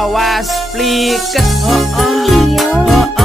awas plikes oh, oh, oh, oh.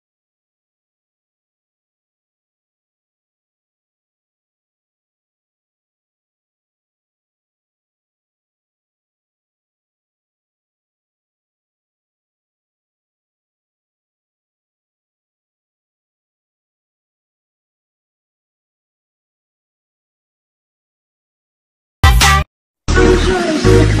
Bonjour